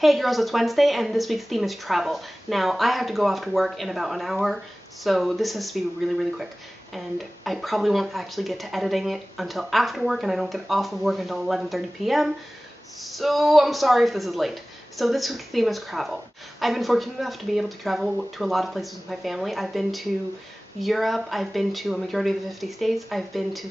Hey girls, it's Wednesday and this week's theme is travel. Now, I have to go off to work in about an hour, so this has to be really, really quick. And I probably won't actually get to editing it until after work and I don't get off of work until 11.30 p.m. So I'm sorry if this is late. So this week's theme is travel. I've been fortunate enough to be able to travel to a lot of places with my family. I've been to Europe, I've been to a majority of the 50 states, I've been to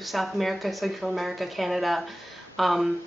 South America, Central America, Canada, um,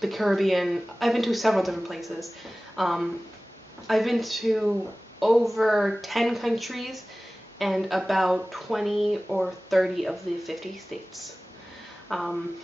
the Caribbean. I've been to several different places. Um, I've been to over 10 countries and about 20 or 30 of the 50 states. Um,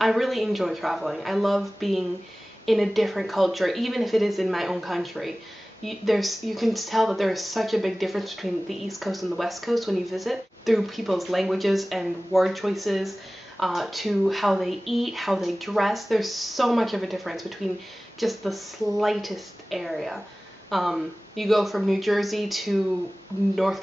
I really enjoy traveling. I love being in a different culture, even if it is in my own country. You, there's you can tell that there is such a big difference between the East Coast and the West Coast when you visit through people's languages and word choices uh, to how they eat, how they dress. There's so much of a difference between just the slightest area. Um, you go from New Jersey to North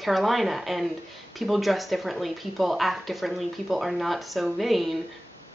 Carolina, and people dress differently, people act differently, people are not so vain.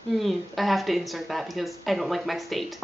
Mm, I have to insert that because I don't like my state.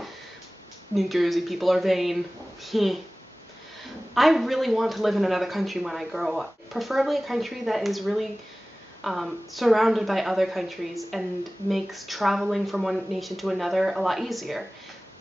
New Jersey people are vain. I really want to live in another country when I grow up. Preferably a country that is really um, surrounded by other countries and makes traveling from one nation to another a lot easier.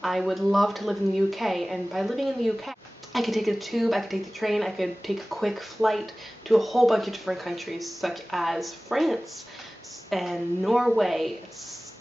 I would love to live in the UK, and by living in the UK, I could take a tube, I could take the train, I could take a quick flight to a whole bunch of different countries, such as France and Norway,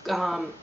um,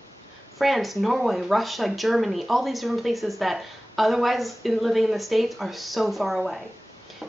France, Norway, Russia, Germany, all these different places that otherwise in living in the States are so far away.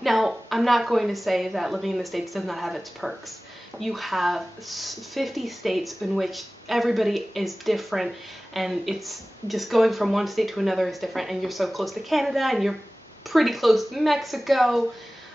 Now, I'm not going to say that living in the States does not have its perks you have 50 states in which everybody is different and it's just going from one state to another is different and you're so close to Canada and you're pretty close to Mexico.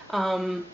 Um,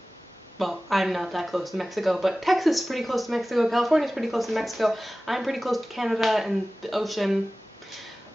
well, I'm not that close to Mexico, but Texas is pretty close to Mexico, California is pretty close to Mexico, I'm pretty close to Canada and the ocean.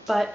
But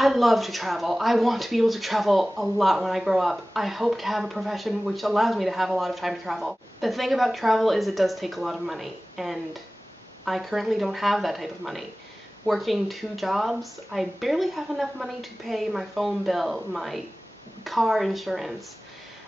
I love to travel. I want to be able to travel a lot when I grow up. I hope to have a profession which allows me to have a lot of time to travel. The thing about travel is it does take a lot of money, and I currently don't have that type of money. Working two jobs, I barely have enough money to pay my phone bill, my car insurance,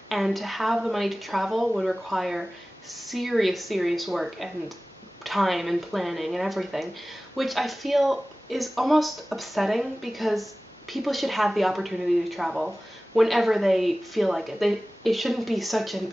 and to have the money to travel would require serious, serious work and time and planning and everything, which I feel is almost upsetting because people should have the opportunity to travel whenever they feel like it. They, it shouldn't be such an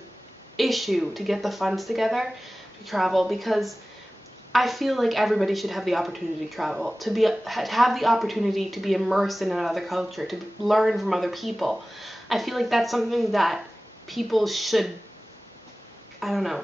issue to get the funds together to travel because I feel like everybody should have the opportunity to travel, to be to have the opportunity to be immersed in another culture, to learn from other people. I feel like that's something that people should I don't know,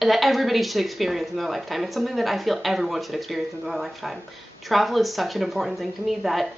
that everybody should experience in their lifetime. It's something that I feel everyone should experience in their lifetime. Travel is such an important thing to me that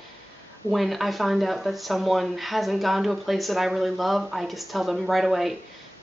when I find out that someone hasn't gone to a place that I really love, I just tell them right away,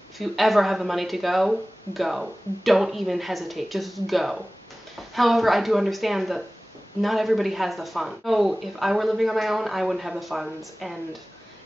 if you ever have the money to go, go. Don't even hesitate, just go. However, I do understand that not everybody has the funds. So if I were living on my own, I wouldn't have the funds. And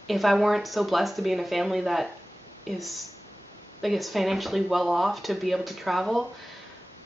if I weren't so blessed to be in a family that is I guess, financially well off to be able to travel,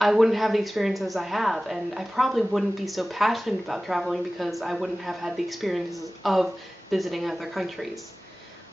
I wouldn't have the experiences I have, and I probably wouldn't be so passionate about traveling because I wouldn't have had the experiences of visiting other countries.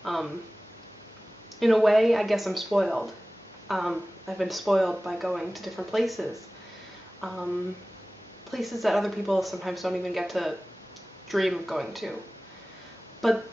Um, in a way, I guess I'm spoiled. Um, I've been spoiled by going to different places. Um, places that other people sometimes don't even get to dream of going to. But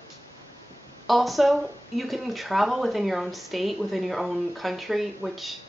also, you can travel within your own state, within your own country, which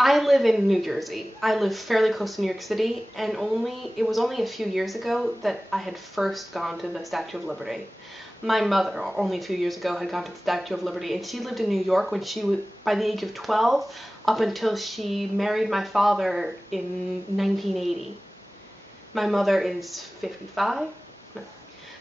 I live in New Jersey. I live fairly close to New York City, and only it was only a few years ago that I had first gone to the Statue of Liberty. My mother, only a few years ago, had gone to the Statue of Liberty, and she lived in New York when she was by the age of 12 up until she married my father in 1980. My mother is 55,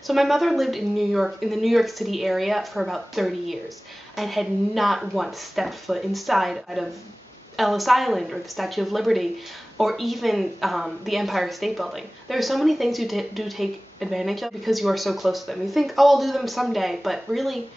so my mother lived in New York, in the New York City area for about 30 years and had not once stepped foot inside out of Ellis Island or the Statue of Liberty or even um, the Empire State Building. There are so many things you t- do take advantage of because you are so close to them. You think, oh, I'll do them someday, but really,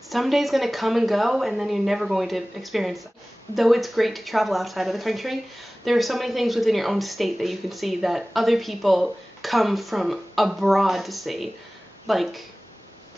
someday's going to come and go and then you're never going to experience them. Though it's great to travel outside of the country, there are so many things within your own state that you can see that other people come from abroad to see. Like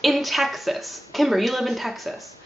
in Texas. Kimber, you live in Texas.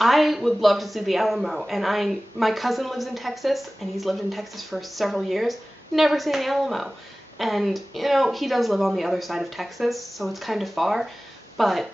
I would love to see the Alamo and I my cousin lives in Texas and he's lived in Texas for several years. Never seen the Alamo. And you know, he does live on the other side of Texas, so it's kind of far, but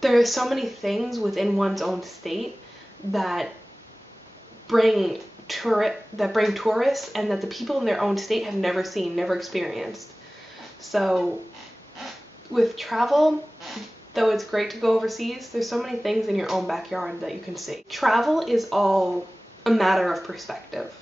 there are so many things within one's own state that bring tour that bring tourists and that the people in their own state have never seen, never experienced. So with travel, though it's great to go overseas, there's so many things in your own backyard that you can see. Travel is all a matter of perspective.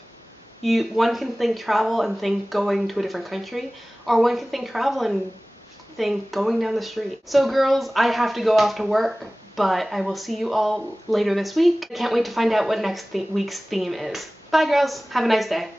You one can think travel and think going to a different country, or one can think travel and think going down the street. So girls, I have to go off to work, but I will see you all later this week. I can't wait to find out what next th week's theme is. Bye girls, have a nice day.